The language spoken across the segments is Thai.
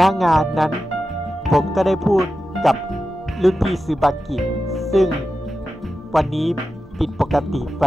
หน้างานนั้น ผมก็ได้พูดกับรุ่นพี่ซูบากิซึ่งวันนี้ผิดปกติไป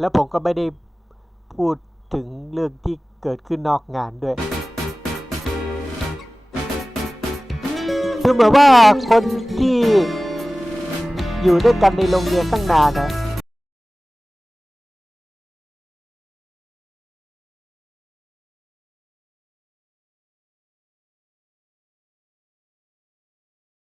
แล้วผมก็ไม่ได้พูดถึงเรื่องที่เกิดขึ้นนอกงานด้วยคือเหมือนว่าคนที่อยู่ด้วยกันในโรงเรียนตั้งนานนะ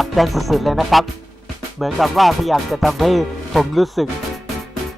ผลักดันสุดๆเลยนะครับ เหมือนกับว่าพยายามจะทำให้ผมรู้สึก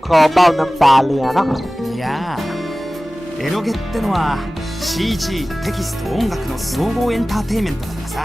คอเบ้าน้ำตาเลยอะเนาะ いやあエロゲってのは CG テキスト音楽の総合エンターテインメントだからさ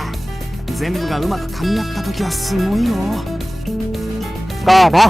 全部がうまく噛み合った時はすごいよ ก็นะ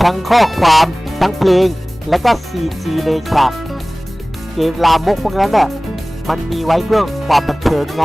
ทั้งข้อความทั้งเพลง และก็ CG ในฉากเกมลามกพวกนั้นน่ะ มันมีไว้เพื่อความบันเทิงไง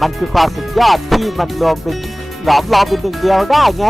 มันคือความสุดยอดที่มันรวมเป็นหลอมรวมเป็นหนึ่งเดียวได้ไง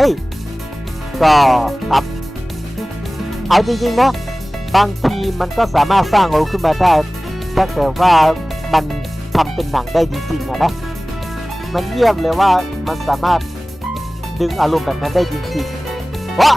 ก็ครับ เอาจริงๆนะบางทีมันก็สามารถสร้างอารมณ์ขึ้นมาได้ถ้าเกิดว่ามันทำเป็นหนังได้จริงๆอะนะมันเยี่ยมเลยว่ามันสามารถดึงอารมณ์แบบนั้นได้จริงๆเพราะ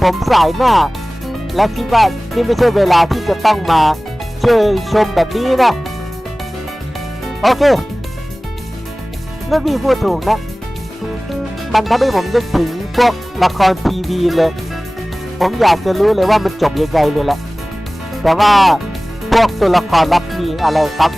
ผมสายหน้า และคิดว่านี่ไม่ใช่เวลาที่จะต้องมาช่วยชมแบบนี้นะ โอเค เรื่องพี่พูดถูกนะ มันทำให้ผมนึกถึงพวกละครทีวีเลย ผมอยากจะรู้เลยว่ามันจบยังไงเลยแหละ แต่ว่าพวกตัวละครลับมีอะไรครับ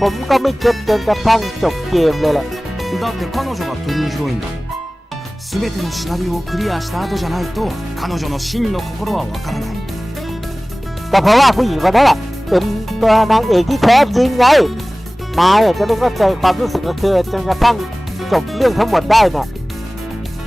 ผมก็ไม่เก็ตจนกระทั่งจบเกมเลยแหละ だって彼女がトリューヒロインだもん全てのシナリオをクリアした後じゃないと彼女の真の心はわからない ก็เพราะว่าผู้หญิงคนนั้นแหละเป็นตัวนางเอกที่แท้จริงไง นายจะไม่เข้าใจความรู้สึกของเธอจนกระทั่งจบเรื่องทั้งหมดได้นี่ะ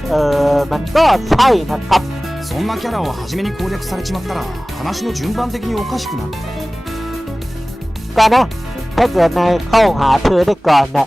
เออมันก็ใช่นะครับそんなキャラを初めに攻略されちまったら話の順番的におかしくなるก็นะถ้าเกิดนายเข้าหาเธอได้ก่อนนี่ย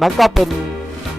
มันก็เป็น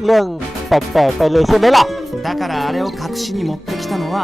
เรื่องแปลกๆไปเลยใช่ไหมล่ะだからあれを隠しに持ってきたのは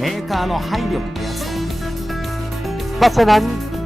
メーカーの配慮ってやつだเพราะฉะนั้น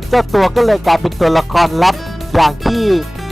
เจ้าตัวก็เลยกลายเป็นตัวละครลับอย่างที่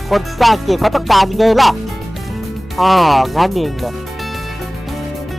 คนสร้างเกมเขาต้องการยังไงล่ะอ๋องั้นเองเหรอ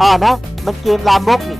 อ๋อนะ มันเกมลามกนี่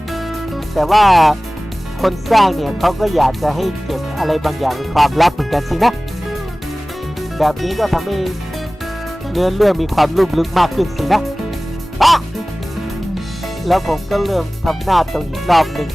แต่ว่าคนสร้างเนี่ยเขาก็อยากจะให้เก็บอะไรบางอย่างเป็นความลับเหมือนกันสินะ แบบนี้ก็ทำให้เนื้อเรื่องมีความลุ่มลึกมากขึ้นสินะอะแล้วผมก็เริ่มทำหน้าตรงอีกรอบหนึ่ง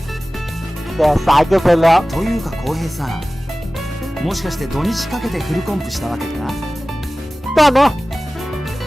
แต่สายเกินไปแล้ว というか浩平さんもしかして土日かけてフルコンプしたわけか ก็นะ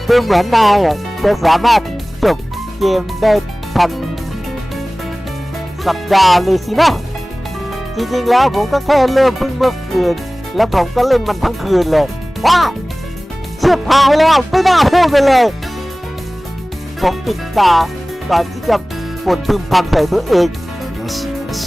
ดูเหมือนนายอ่ะจะสามารถจบเกมได้ทันสัปดาห์เลยสินะ จริงๆแล้วผมก็แค่เริ่มเพิ่งเมื่อคืน แล้วผมก็เล่นมันทั้งคืนเลยว้าเชือบพายแล้วไม่น่าพูดไปเลย ผมปิดตาก่อนที่จะบ่นพึมพำใส่ตัวเอง よしよし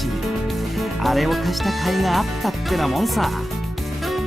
あれを貸した甲斐があったってなもんさ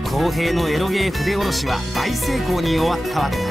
公平のエロゲー筆下ろしは大成功に終わったわけだ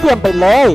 เยี่ยมไปเลย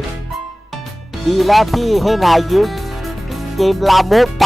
ดีแล้วที่ให้นายยืม เกมลามกไป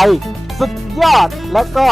สุดยอดแล้วก็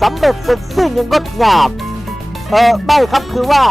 สำเร็จเสร็จสิ้นอย่างงดงาม เออไม่ครับคือว่า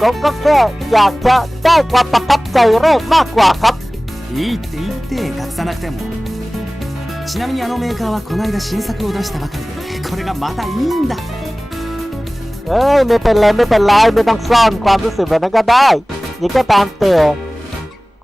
ผมก็แค่อยากจะได้ความประทับใจแรกมากกว่าครับ いいって言って隠さなくてもちなみにあのメーカーはこの間新作を出したばかりでこれがまたいいんだ เอ้ยไม่เป็นไรไม่เป็นไรไม่ต้องซ่อนความรู้สึกแบบนั้นก็ได้ยังก็ตามแต่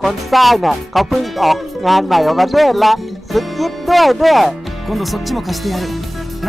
คนสร้างเนี่ยเขาเพิ่งออกงานใหม่ออกมาด้วยละสุดยิบด้วยด้วย 今度そっちも貸してやるな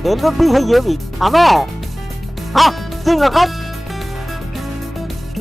เดี๋ยวรุ่นพี่ให้ยืมอีกเอาแม่ฮะจริงเหรอครับ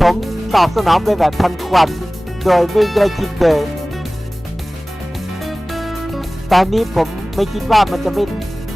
ผมตอบสนองไปแบบทันควัน โดยไม่ได้คิดเลยตอนนี้ผมไม่คิดว่ามันจะไม่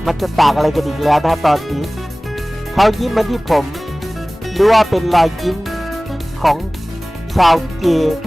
มันจะต่างอะไรกันอีกแล้วนะตอนนี้ เขายิ้มมาที่ผมรู้ว่าเป็นรอยยิ้มของชาวเกย์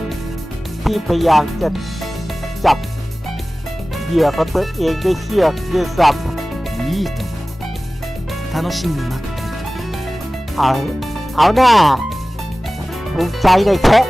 ที่พยายามจะจับเหยื่อของตัวเองด้วยเชือกด้วยซ้ำ いいとも楽しみに待ってる เอาเอาหน้าภูมิใจในแค่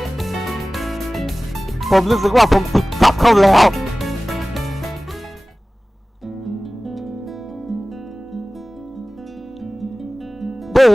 ผมรู้สึกว่าผมติดกับเข้าแล้ว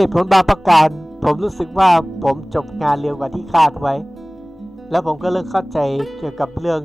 ตุผลบางประการ ผมรู้สึกว่าผมจบงานเร็วกว่าที่คาดไว้ แล้วผมก็เริ่มเข้าใจเกี่ยวกับเรื่อง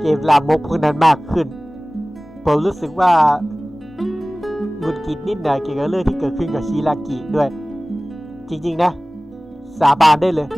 เกมลามกพวกนั้นมากขึ้น ผมรู้สึกว่าหงุดหงิดนิดหน่อยเกี่ยวกับเรื่องที่เกิดขึ้นกับชิรากิด้วย จริง ๆ นะ สาบานได้เลย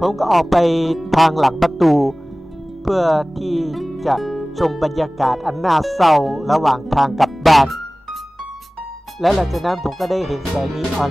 ผมก็ออกไปทางหลังประตู เพื่อที่จะชมบรรยากาศอันน่าเศร้าระหว่างทางกลับบ้าน และหลังจากนั้นผมก็ได้เห็นแสงนีออน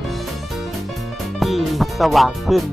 ที่สว่างขึ้น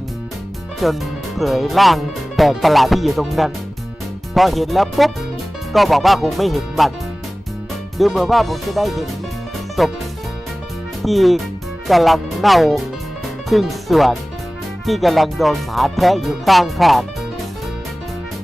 จนเผยร่างแปลกประหลาดที่อยู่ตรงนั้น พอเห็นแล้วปุ๊บก็บอกว่าคงไม่เห็นมันดูเหมือนว่าผมจะได้เห็นศพที่กำลังเน่าครึ่งส่วนที่กำลังโดนหมาแทะอยู่ข้างทาง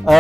เอ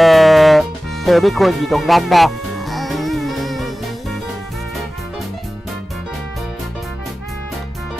อเธอไม่ควรอยู่ตรงนั้นนะ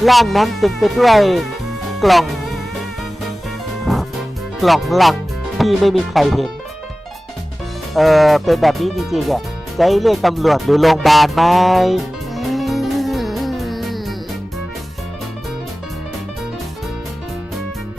ร่างนั้นเต็มไปด้วยกล่อง กล่องลังที่ไม่มีใครเห็น เออเป็นแบบนี้จริงๆอะจะให้เรียกตำรวจหรือโรงพยาบาลไหม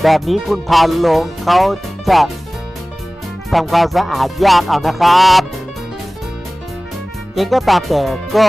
แบบนี้คุณพานลงเขาจะทำความสะอาดยากเอานะครับยังก็ตามแต่ก็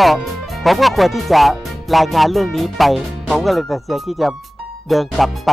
ผมก็ควรที่จะ รายงานเรื่องนี้ไป ผมก็เลยตัดสินใจที่จะเดินกลับไป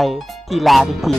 ที่ลานอีกที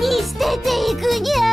นี่สเตเตคือเนี่ย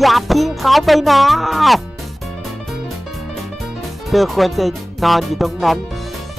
อย่าทิ้งเขาไปนะเธอควรจะนอนอยู่ตรงนั้น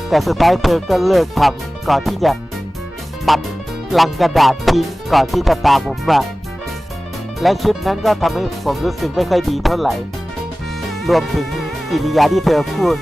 แต่สุดท้ายเธอก็เลิกทำก่อนที่จะปัดลังกระดาษทิ้งก่อนที่จะตามผมมาและชุดนั้นก็ทำให้ผมรู้สึกไม่ค่อยดีเท่าไหร่ รวมถึงกิริยาที่เธอพูด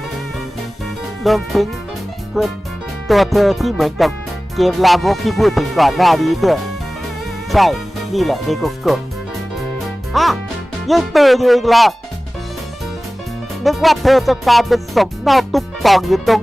รวมถึงตัวตัวเธอที่เหมือนกับเกมลามกที่พูดถึงก่อนหน้านี้ด้วย ใช่ นี่แหละเนโกโกะ อ่ะยังตื่นอยู่อีกเหรอนึกว่าเธอจะกลายเป็นศพเน่าตุ๊บป่องอยู่ตรง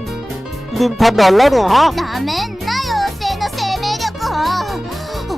ริมถนนแล้วเนี่ยฮะ なめんな妖精の生命力を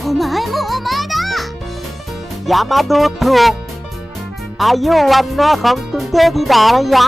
お前もお前だ อย่ามาดูถูก อายุวันนะของตุนเทพธิดานะยา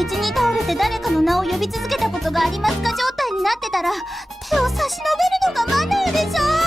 道に倒れて誰かの名を呼び続けたことがありますか状態になってたら手を差し伸べるのがマナーでしょ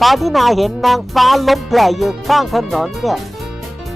ตอนที่นายเห็นนางฟ้าล้มแผลอยู่ข้างถนนเนี่ย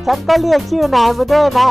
ฉันก็เรียกชื่อนายมาด้วยนะ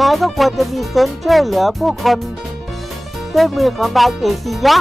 นายก็ควรจะมีเซนส์ช่วยเหลือผู้คนด้วยมือของนายเอกสิยะ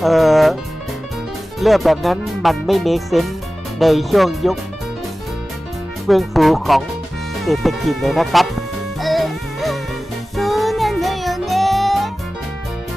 เออเรื่องแบบนั้นมันไม่เมคเซนในช่วงยุคเฟื่องฟูของ เศรษฐกิจเลยนะครับ うそうなんだよね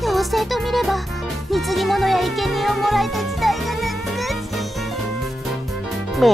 妖精と見れば貢ぎ物や生贄をもらえた時代が懐かしい แหม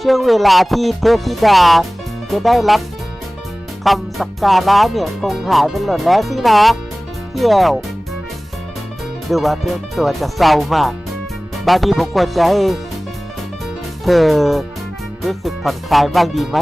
ช่วงเวลาที่เทพธิดา จะได้รับคำสักการะเนี่ย คงหายไปหมดแล้วสินะเที่ยว ดูว่าเทพตัวจะเศร้ามาก บางทีผมควรจะให้เธอ รู้สึกผ่อนคลายบ้างดีไหม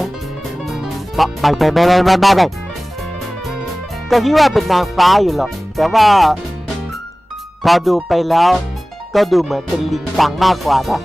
อืมไม่ไม่ไม่ไม่ไม่ไม่ไม่ก็คิดว่าเป็นนางฟ้าอยู่หรอก แต่ว่า พอดูไปแล้ว ก็ดูเหมือนเป็นลิงกังมากกว่านะ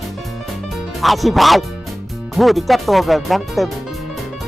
อาชิพายพูดอีกเจ้าตัวแบบนั้นเต็ม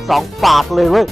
สองปากเลยเว้ย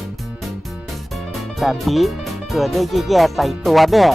แบบนี้เกิดเรื่องแย่ๆใส่ตัวแน่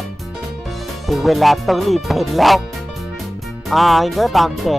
ถึงเวลาต้องรีบเพ่นแล้วอ่ายก็ตามแต่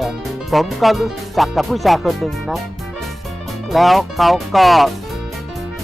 ผมก็รู้จักกับผู้ชายคนหนึ่งนะ แล้วเขาก็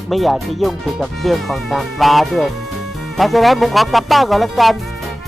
ไม่อยากจะยุ่งเกี่ยวกับเรื่องของนางฟ้าด้วย เพราะฉะนั้นผมขอกลับบ้านก่อนละกัน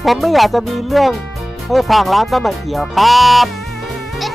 ผมไม่อยากจะมีเรื่องให้ทางร้านต้องมาเอี่ยวครับ ええ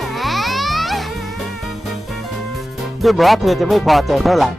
ดูเหมือนว่าเธอจะไม่พอใจเท่าไหร่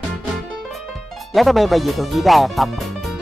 แล้วทำไมมาอยู่ตรงนี้ได้ครับ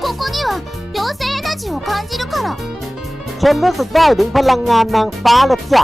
ここには妖精エナジーを感じるから ฉันรู้สึกได้ถึงพลังงานนางฟ้าแล้วจ้ะ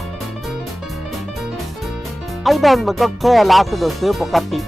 ไอ้นั่นมันก็แค่ร้านสะดวกซื้อปกติ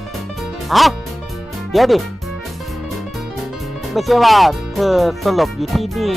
ฮะเดี๋ยวดิ ไม่ใช่ว่าเธอสลบอยู่ที่นี่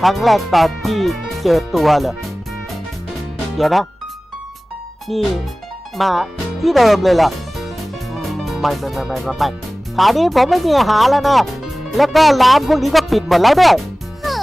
ครั้งแรกตอนที่เจอตัวเหรอ เดี๋ยวนะ นี่มาที่เดิมเลยเหรออืมไม่ไม่ไม่ไม่ไม่ไม่คราวนี้ผมไม่มีอาหารแล้วนะ แล้วก็ร้านพวกนี้ก็ปิดหมดแล้วด้วยふう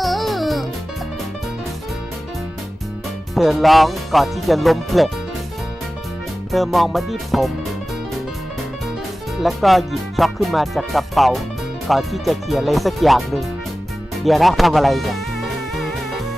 เธอร้องก่อนที่จะล้มเพลกเธอมองมาที่ผม แล้วก็หยิบช็อกขึ้นมาจากกระเป๋า ก่อนที่จะเขียนอะไรสักอย่างหนึ่ง เดี๋ยวนะทำอะไรเนี่ย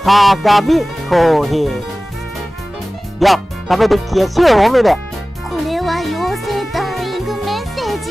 คากามิโคเฮ เดี๋ยวทำไมถึงเขียนชื่อผมเลยเนี่ย これは妖精ダイイングメッセージ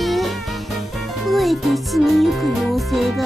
飢えて死にゆく妖精が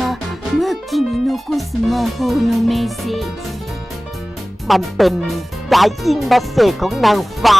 末期に残す魔法のメッセージ มันเป็นดายอิงบัสเซจของนางฟ้า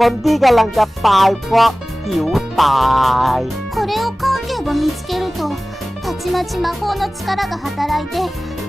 คนที่กำลังจะตายเพราะหิวตาย これをカンゲが見つけるとたちまち魔法の力が働いて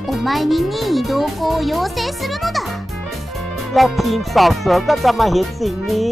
お前に任意同行を要請するのだ แล้วทีมสอบสวนก็จะมาเห็นสิ่งนี้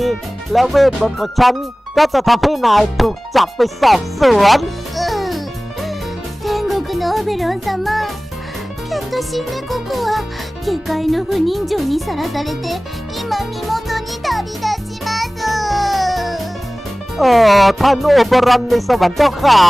แล้วเวทมนต์ของฉันก็จะทำให้นายถูกจับไปสอบสวน うう天国のオベロン様ケットシンネ国は下界の不人情にさらされて今身元に旅立 โอ้ท่านโอบรันในสวรรค์เจ้าขา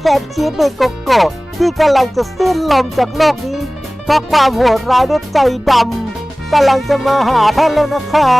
แฟนชีสในโกโก้ที่กำลังจะสิ้นลมจากโลกนี้ เพราะความโหดร้ายด้วยใจดำกำลังจะมาหาท่านแล้วนะคะ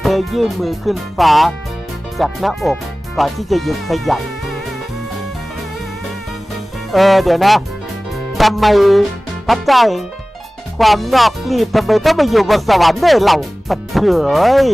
เธอยื่นมือขึ้นฟ้า จากหน้าอกก่อนที่จะหยุดขยับ เออเดี๋ยวนะทำไมพระเจ้าความนอกรีบทำไมต้องมาอยู่บนสวรรค์ด้วยเราปัดเถย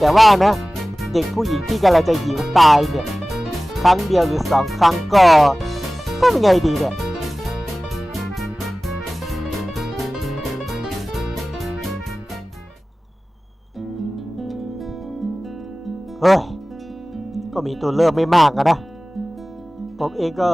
แต่ว่านะ เด็กผู้หญิงที่กำลังจะหิวตายเนี่ย ครั้งเดียวหรือสองครั้งก็ก็เป็นไงดีเนี่ยเฮ้ย ก็มีตัวเลือกไม่มากนะ ผมเองก็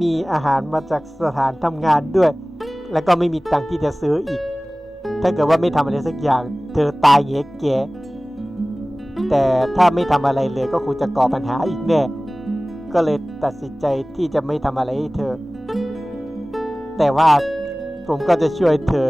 มีอาหารมาจากสถานทำงานด้วย แล้วก็ไม่มีตังค์ที่จะซื้ออีก ถ้าเกิดว่าไม่ทำอะไรสักอย่าง เธอตายเงี้ยแก แต่ถ้าไม่ทำอะไรเลยก็คงจะก่อปัญหาอีกแน่ก็เลยตัดสินใจที่จะไม่ทำอะไรให้เธอ แต่ว่าผมก็จะช่วยเธอ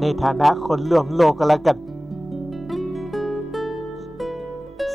ในฐานะคนร่วมโลกก็แล้วกัน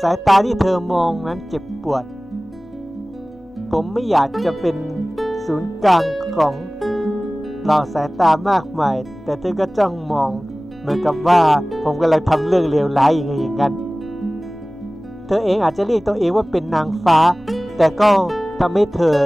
สายตาที่เธอมองนั้นเจ็บปวด ผมไม่อยากจะเป็นศูนย์กลางของเหล่าสายตามากมาย แต่เธอก็จ้องมอง เหมือนกับว่าผมกำลังทำเรื่องเลวร้ายอย่างไงอย่างนั้น เธอเองอาจจะเรียกตัวเองว่าเป็นนางฟ้า แต่ก็ทำให้เธอ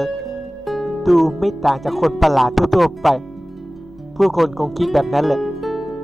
ดูไม่ต่างจากคนประหลาดทั่วๆไป ผู้คนคงคิดแบบนั้นแหละ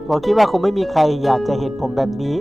ผมคิดว่าคงไม่มีใครอยากจะเห็นผมแบบนี้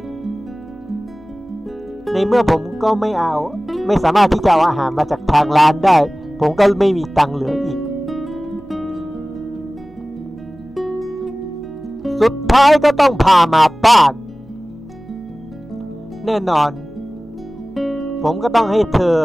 ในเมื่อผมก็ไม่เอา ไม่สามารถที่จะเอาอาหารมาจากทางร้านได้ ผมก็ไม่มีตังค์เหลืออีก สุดท้ายก็ต้องพามาบ้าน แน่นอน ผมก็ต้องให้เธอ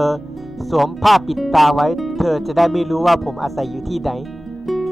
สวมผ้าปิดตาไว้ เธอจะได้ไม่รู้ว่าผมอาศัยอยู่ที่ไหน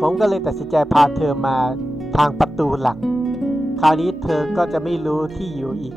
ผมก็เลยตัดสินใจพาเธอมาทางประตูหลัก คราวนี้เธอก็จะไม่รู้ที่อยู่อีก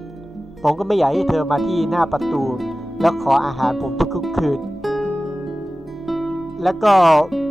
ผมก็ไม่อยากให้เธอมาที่หน้าประตู แล้วขออาหารผมทุกๆคืน แล้วก็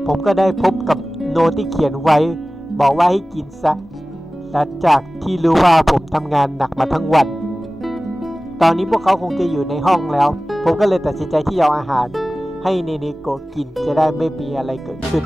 ผมก็ได้พบกับโน้ตที่เขียนไว้ บอกว่าให้กินซะหลังจากที่รู้ว่าผมทำงานหนักมาทั้งวัน ตอนนี้พวกเขาคงจะอยู่ในห้องแล้ว ผมก็เลยตัดสินใจที่จะเอาอาหาร ให้เนเนโกกินจะได้ไม่มีอะไรเกิดขึ้น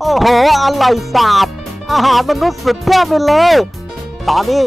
โอ้โห อร่อยสาบ อาหารมนุษย์สุดยอดไปเลย ตอนนี้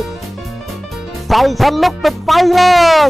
ใจฉันลุกเป็นไฟเลย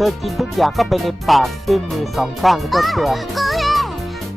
ธอกินทุกอย่างเข้าไปในปากด้วยมือสองข้างของเจ้าตัว 浩平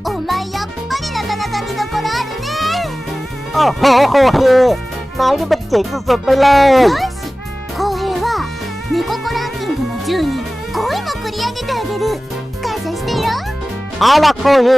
お前やっぱりなかなか見どころあるね โอ้โหโคเฮ นายนี่มันเจ๋งสุดๆไปเลย よし浩平は猫コランキングの順位5位も繰り上げてあげる感謝してよ เอาล่ะโคเฮ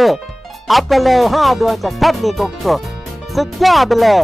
เอาไปเลยห้าดวงจากท่านนีโกโกะสุดยอดไปเลย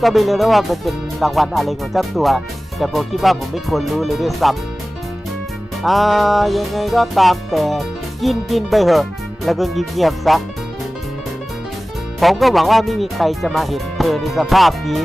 ก็ไม่รู้นะว่ามันเป็นรางวัลอะไรของเจ้าตัว แต่ผมคิดว่าผมไม่ควรรู้เลยด้วยซ้ำ อ่ายังไงก็ตามแต่กินกินไปเถอะ แล้วก็เงียบๆซะ ผมก็หวังว่าไม่มีใครจะมาเห็นเธอในสภาพนี้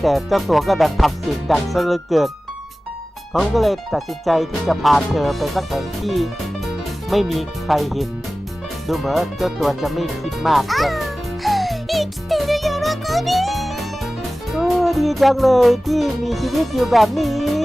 แต่เจ้าตัวก็ดันทำเสียงดังซะเลืเกิดผมก็เลยตัดสินใจที่จะพาเธอไปสักแห่งที่ไม่มีใครเห็น ดูเหมือนเจ้าตัวจะไม่คิดมากเลยดีจังเลยที่มีชีวิตอยู่แบบนี้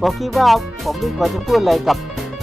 ผมคิดว่าผมไม่ควรจะพูดอะไรกับ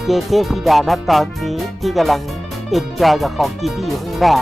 เจเทพธิดานะตอนนี้ที่กำลังเอนจอยกับของกินที่อยู่ข้างหน้า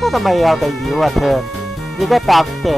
ก็ทำไมเอาแต่หิวอ่ะเธอ นี่ก็ตามแต่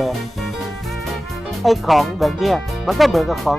ไอ้ของแบบเนี้ยมันก็เหมือนกับของ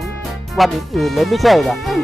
วันอื่นๆเลยไม่ใช่เหรอ うん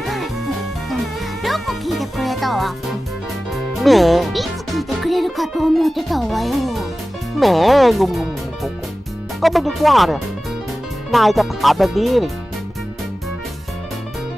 うんよく聞いてくれたわ แหม いつ聞いてくれるかと思ってたわよ แหมงุมงุมงงงก็ไม่ได้ว่าเนี่ย นายจะถามแบบนี้นี่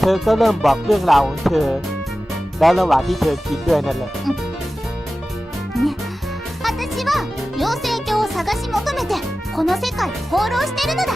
เธอก็เริ่มบอกเรื่องราวของเธอ แล้วระหว่างที่เธอกินด้วยนั่นแหละ 私は妖精郷を探し求めてこの世界を放浪してるのだ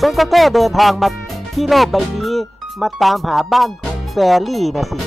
ฉันก็แค่เดินทางมาที่โลกใบนี้ มาตามหาบ้านของแฟรี่นะสิ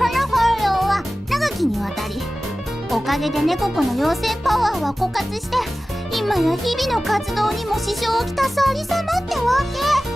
この放浪は長きにわたりおかげで猫子の妖精パワーは枯渇して今や日々の活動にも支障をきたすありさまってわけ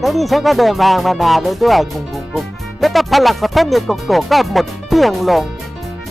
แล้วนี่ฉันก็เดินทางมานานแล้วด้วยงุมงุมงุมแล้วก็พลังของท่านเนโกโกะก็หมดเพียงลง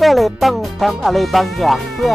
ก็เลยต้องทำอะไรบางอย่างเพื่อ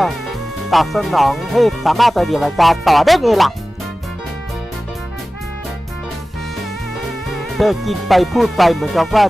ตอบสนองให้สามารถต่อเดียบการต่อได้ไงล่ะเธอกินไปพูดไปเหมือนกับว่า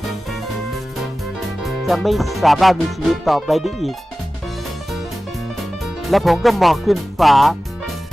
จะไม่สามารถมีชีวิตต่อไปได้อีก แล้วผมก็มองขึ้นฟ้า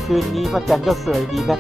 คืนนี้พระจันทร์ก็สวยดีนะ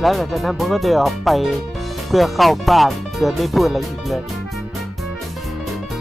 แล้วหลังจากนั้นผมก็เดินออกไปเพื่อเข้าบ้านโดยไม่พูดอะไรอีกเลย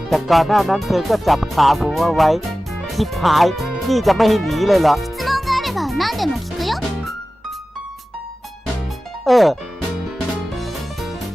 แต่ก่อนหน้านั้นเธอก็จับขาผมเอาไว้ ชิบหาย นี่จะไม่ให้หนีเลยเหรอ 質問があれば何でも聞くよ เออ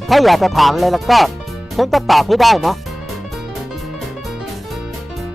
ถ้าอยากจะถามอะไรแล้วก็ ฉันก็ตอบให้ได้นะ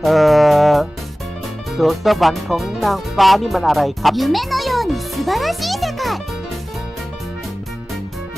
เออสวงสวรรค์ของนางฟ้านี่มันอะไรครับ 夢のように素晴らしい世界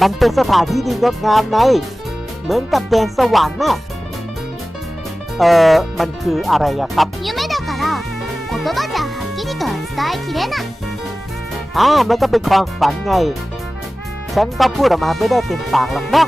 มันเป็นสถานที่ดีงดงามไง เหมือนกับแดนสวรรค์น่ะ เออมันคืออะไรอะครับ 夢だから言葉じゃはっきりとは伝えきれない อ่า มันก็เป็นความฝันไง ฉันก็พูดออกมาไม่ได้เต็มปากหรอกนะ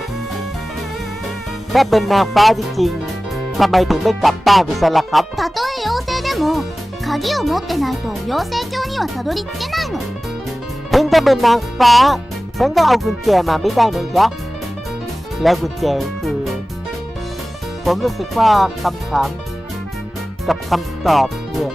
ถ้าเป็นนางฟ้าจริงๆทำไมถึงไม่กลับบ้านไปซะล่ะครับ たとえ妖精でも鍵を持ってないと妖精郷にはたどり着けないの ถึงจะเป็นนางฟ้า ฉันก็เอากุญแจมาไม่ได้นะยะ แล้วกุญแจคือ ผมรู้สึกว่าคำถามกับคำตอบเนี่ย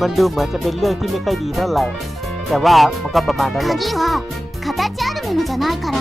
มันดูเหมือนจะเป็นเรื่องที่ไม่ค่อยดีเท่าไหร่ แต่ว่ามันก็ประมาณนั้นแหละ 鍵は形あるものじゃないから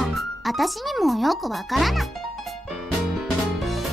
私にもよくわからない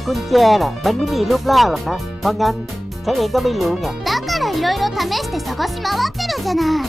กุญแจน่ะ มันไม่มีรูปร่างหรอกนะ เพราะงั้นฉันเองก็ไม่รู้ไง だからいろいろ試して探し回ってるじゃない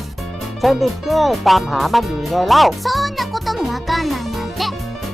ฉันได้แค่ตามหามันอยู่ยังไงเล่า そんなこ ともわかんないなんて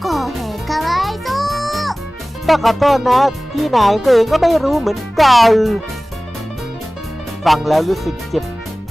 公平かわいそう ต้องขอโทษนะ ที่ไหนตัวเองก็ไม่รู้เหมือนกัน ฟังแล้วรู้สึกเจ็บ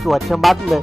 ปวดชะมัดเลย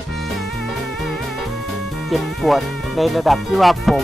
เจ็บปวดในระดับที่ว่าผม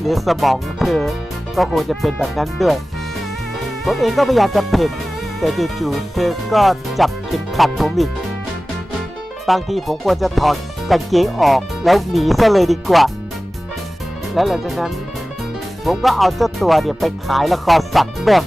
หรือสมองเธอ ก็คงจะเป็นแบบนั้นด้วย ผมเองก็พยายามจะเพ่นแต่จู่ๆเธอก็จับเข็มขัดผมอีก บางทีผมควรจะถอดกางเกงออกแล้วหนีซะเลยดีกว่า และหลังจากนั้น ผมก็เอาเจ้าตัวเนี่ยไปขายละครสัตว์แบบ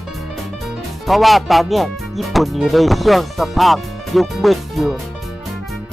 เพราะว่าตอนเนี้ยญี่ปุ่นอยู่ในช่วงสภาพยุคมืดอยู่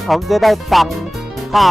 ผมจะได้ตังค่า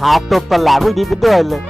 หาตัวประหลาดพวกนี้ไปด้วยเลย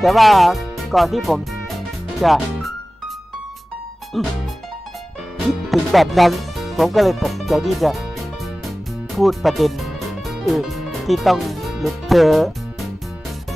แต่ว่าก่อนที่ผมจะคิดถึงแบบนั้น ผมก็เลยตัดสินใจที่จะพูดประเด็นอื่นที่ต้องหลุดเธอ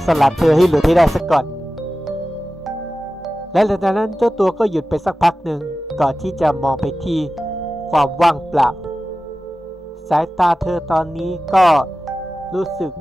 สลัดเธอให้หลุดให้ได้สักก่อน และหลังจากนั้นเจ้าตัวก็หยุดไปสักพักหนึ่งก่อนที่จะมองไปที่ความว่างเปล่า สายตาเธอตอนนี้ก็รู้สึก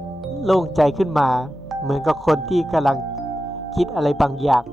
โล่งใจขึ้นมา เหมือนกับคนที่กำลังคิดอะไรบางอย่าง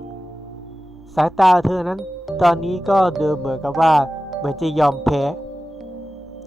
สายตาเธอนั้น ตอนนี้ก็เดิมเหมือนกับว่าเหมือนจะยอมแพ้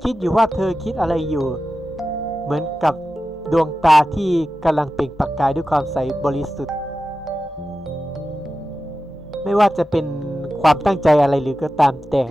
คิดอยู่ว่าเธอคิดอะไรอยู่ เหมือนกับ ดวงตาที่กำลังเปล่งประกายด้วยความใสบริสุทธิ์ ไม่ว่าจะเป็นความตั้งใจอะไรหรือก็ตามแต่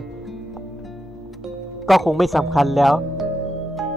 ก็คงไม่สำคัญแล้ว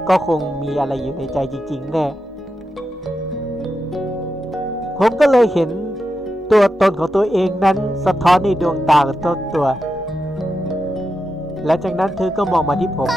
ก็คงมีอะไรอยู่ในใจจริง ๆ แน่ ผมก็เลยเห็นตัวตนของตัวเองนั้นสะท้อนในดวงตาของต้นตัว และจากนั้นเธอก็มองมาที่ผม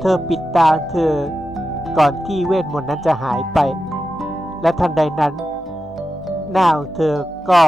เธอปิดตาเธอก่อนที่เวทมนต์นั้นจะหายไป และทันใดนั้น หน้าของเธอก็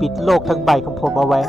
ปิดโลกทั้งใบของผมเอาไว้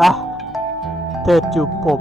อะเธอจูบผม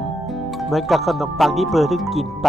เหมือนกับขนมปังที่เธอเพิ่งกินไป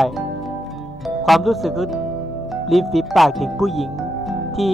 ความรู้สึกริมฝีปากถึงผู้หญิงที่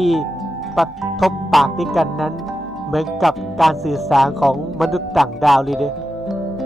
ปะทบปากด้วยกันนั้น เหมือนกับการสื่อสารของมนุษย์ต่างดาวเลยเด้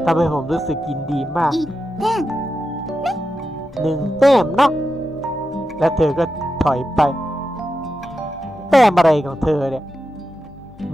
ทำให้ผมรู้สึกยินดีมาก แต้มหนึ่งแต้มเนาะและเธอก็ถอยไป แต้มอะไรของเธอเนี่ย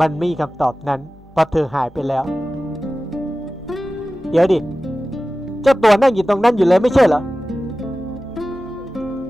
มันมีคำตอบนั้นเพราะเธอหายไปแล้ว เดี๋ยวดิเจ้าตัวนั่งอยู่ตรงนั้นอยู่เลยไม่ใช่เหรอ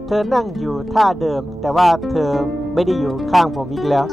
เธอนั่งอยู่ท่าเดิม แต่ว่าเธอไม่ได้อยู่ข้างผมอีกแล้ว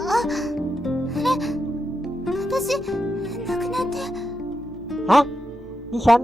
ฮะนี่ฉัน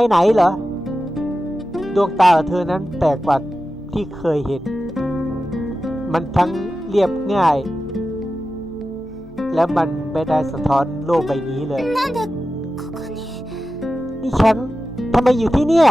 ไปไหนเหรอ ดวงตาของเธอนั้นแตกกว่าที่เคยเห็น มันทั้งเรียบง่าย และมันไม่ได้สะท้อนโลกใบนี้เลย นี่ฉันทำไมอยู่ที่เนี่ย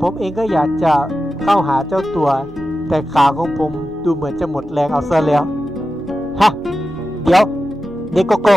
ผมเองก็อยากจะเข้าหาเจ้าตัว แต่ขาของผมดูเหมือนจะหมดแรงเอาซะแล้ว ฮะ เดี๋ยว เด็กโกโก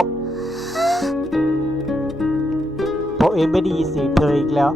เองไม่ได้ยินเสียงเธออีกแล้ว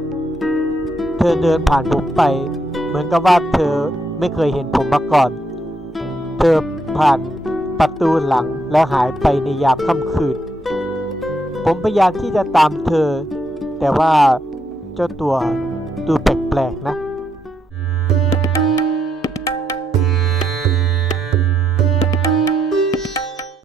เธอเดินผ่านผมไป เหมือนกับว่าเธอไม่เคยเห็นผมมาก่อน เธอผ่านประตูหลังแล้วหายไปในยามค่ำคืน ผมพยายามที่จะตามเธอ แต่ว่าเจ้าตัวดูแปลกๆนะ